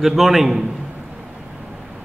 Good morning.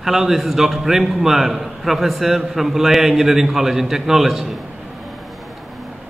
Hello, this is Dr. Prem Kumar, professor from Pullaiah Engineering College in Technology.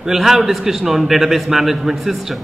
We'll have a discussion on database management system.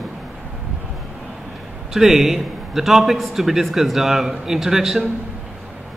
Today, the topics to be discussed are introduction,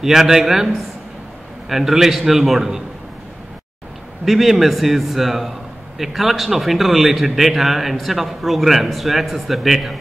ER diagrams, and relational model. DBMS is uh, a collection of interrelated data and set of programs to access the data.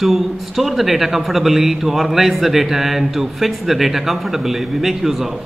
To store the data comfortably, to organize the data, and to fetch the data comfortably, we make use of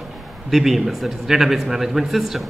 DBMS, that is Database Management System.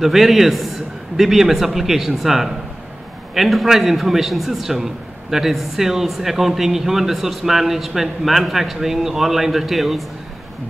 The various DBMS applications are Enterprise Information System, that is sales, accounting, human resource management, manufacturing, online retails,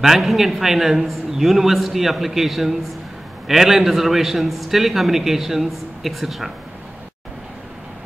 banking and finance, university applications, airline reservations, telecommunications, etc.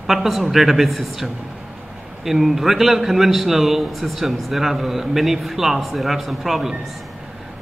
Purpose of database system. In regular conventional systems, there are many flaws, there are some problems.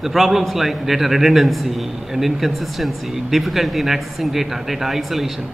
The problems like data redundancy and inconsistency, difficulty in accessing data, data isolation,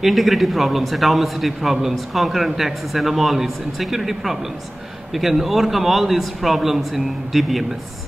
integrity problems, atomicity problems, concurrent access anomalies, and security problems. You can overcome all these problems in DBMS.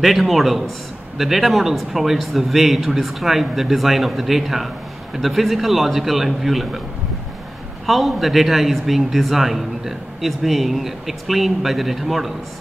Data models. The data models provides the way to describe the design of the data at the physical, logical, and view level. How the data is being designed is being explained by the data models.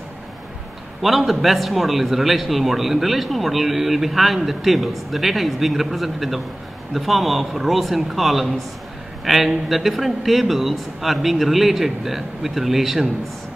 One of the best model is the relational model. In relational model, you will be having the tables. The data is being represented in the, in the form of rows and columns, and the different tables are being related with relations.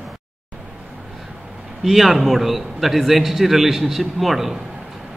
ER model, that is entity relationship model.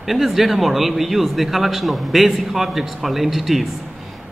In this data model, we use the collection of basic objects called entities.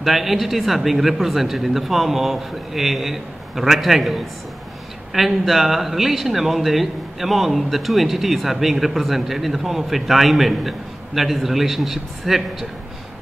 The entities are being represented in the form of a rectangles. And the relation among the among the two entities are being represented in the form of a diamond that is relationship set.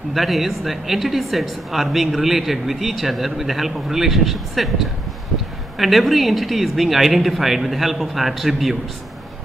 That is the entity sets are being related with each other with the help of relationship set. And every entity is being identified with the help of attributes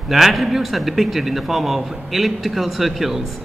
the attributes are depicted in the form of elliptical circles.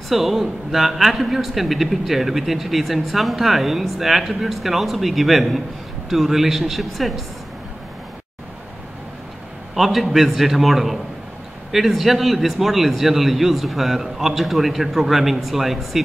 So the attributes can be depicted with entities and sometimes the attributes can also be given to relationship sets. Object based data model. It is generally this model is generally used for object oriented programmings like c++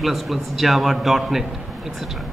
java net etc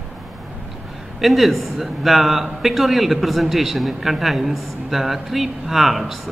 in this the pictorial representation it contains the three parts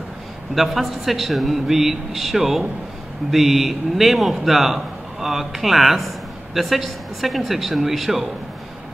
the first section we show the name of the uh, class the sec second section we show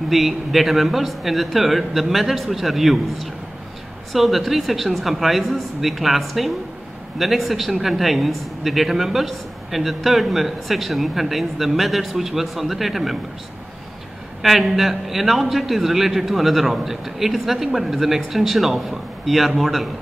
the data members and the third the methods which are used so the three sections comprises the class name, the next section contains the data members and the third section contains the methods which works on the data members. And uh, an object is related to another object. It is nothing but it is an extension of ER model.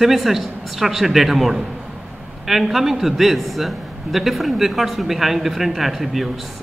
Semi-structured data model. And coming to this, the different records will be having different attributes.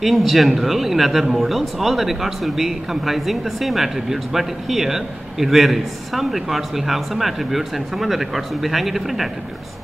In general in other models all the records will be comprising the same attributes but here it varies. Some records will have some attributes and some other records will be having different attributes.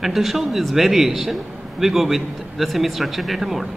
And to show this variation we go with the semi-structured data model.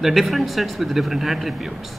The different sets with different attributes.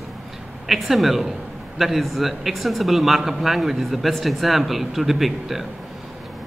Xml that is uh, extensible markup language is the best example to depict uh,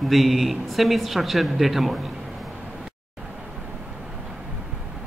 the semi-structured data model.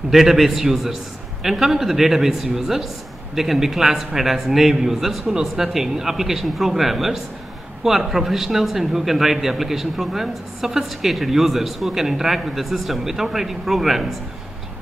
Database users. And coming to the database users they can be classified as naive users who knows nothing application programmers who are professionals and who can write the application programs sophisticated users who can interact with the system without writing programs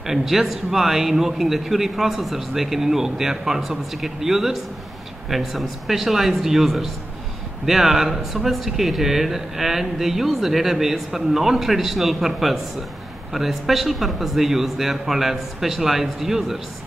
and just by invoking the query processors they can invoke. They are called sophisticated users and some specialized users. They are sophisticated and they use the database for non-traditional purpose. For a special purpose they use they are called as specialized users.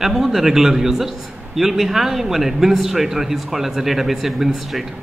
Among the regular users you will be having one administrator. He is called as a database administrator.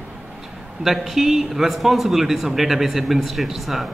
The key responsibilities of database administrators are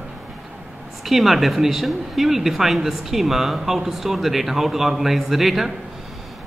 schema definition. He will define the schema how to store the data how to organize the data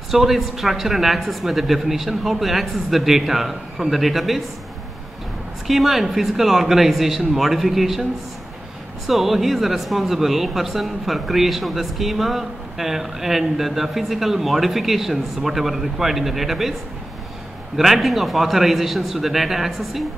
storage structure and access method definition how to access the data from the database schema and physical organization modifications. So he is the responsible person for creation of the schema uh, and the physical modifications whatever required in the database granting of authorizations to the data accessing.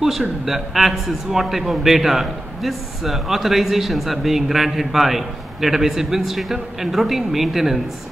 Who should access what type of data? These uh, authorizations are being granted by database administrator and routine maintenance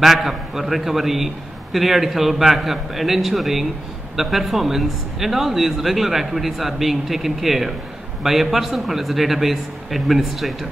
backup or recovery periodical backup and ensuring the performance and all these regular activities are being taken care by a person called as a database administrator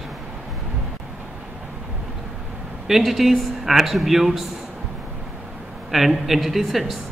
entities attributes and entity sets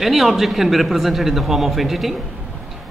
any object can be represented in the form of entity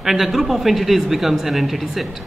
and the group of entities becomes an entity set.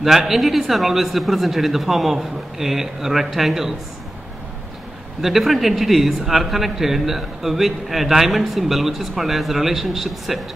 The entities are always represented in the form of a rectangles. The different entities are connected with a diamond symbol which is called as relationship set.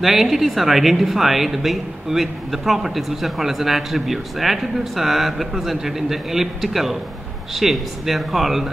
The entities are identified by, with the properties which are called as an attributes. The attributes are represented in the elliptical shapes. They are called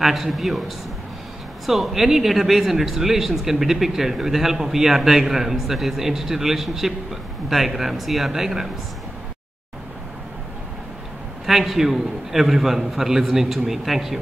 attributes. So any database and its relations can be depicted with the help of ER diagrams that is entity relationship diagrams, ER diagrams. Thank you everyone for listening to me. Thank you.